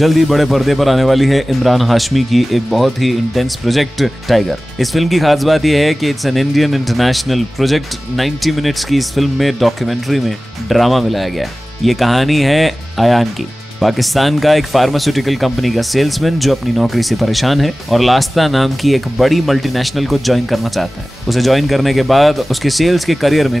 जल्दी बड़े पर्दे पर आने वाली है इमरान हाशमी की एक बहुत ही इंटेंस प्रोजेक्ट टाइगर इस फ़िल्म की खास बात यह है कि it's an Indian international project 90 minutes की इस फ़िल्म में डॉक्यूमेंट्री में ड्रामा मिलाया गया है। ये कहानी है आयान की। पाकिस्तान का एक फार्मास्यूटिकल कंपनी का सेल्समैन जो अपनी नौकरी से परेशान है और लास्ता नाम की एक बड़ी मल्टीनेशनल को ज्वाइन करना चाहता है। उसे ज्वाइन करने के बाद उसके सेल्स के करियर में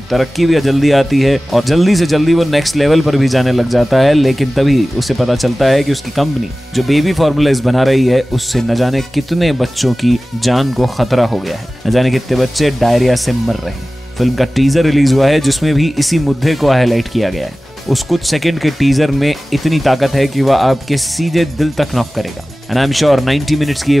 तरक्की भी जल्दी आती है और जल्दी से जल्दी वो नेक्स्ट लेवल पर भी जाने लग जाता है, लेकिन तभी उसे पता चलता है कि उसकी कंपनी जो बेबी फॉर्मुलाइज बना रही है, उससे न जाने कितने बच्चों की जान को खतरा हो गया है। न जाने कितने बच्चे डायरिया से मर रहे हैं। फ़िल्म का टीजर रिलीज़ हुआ है, जिसमें भी इसी मुद्दे को हाईलाइट किया गया है। उस कुछ सेकंड के टीजर में इतनी ताकत है कि वह आपके सीधे दिल तक नॉक करेगा। And I am sure 90 minutes की ये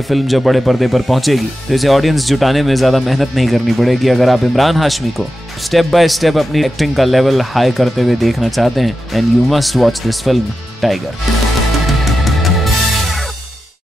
फ़िल्म जब बड़े पर्दे पर पहुंचेगी तो इसे ऑडियंस जुटाने में ज़्यादा मेहनत नहीं करनी पड़ेगी। अगर आप इमरान हाशमी को स्टेप बाय स्टेप अपनी एक्टिंग का लेवल हाई करते हुए देखना चाहते हैं and you must watch this film Tiger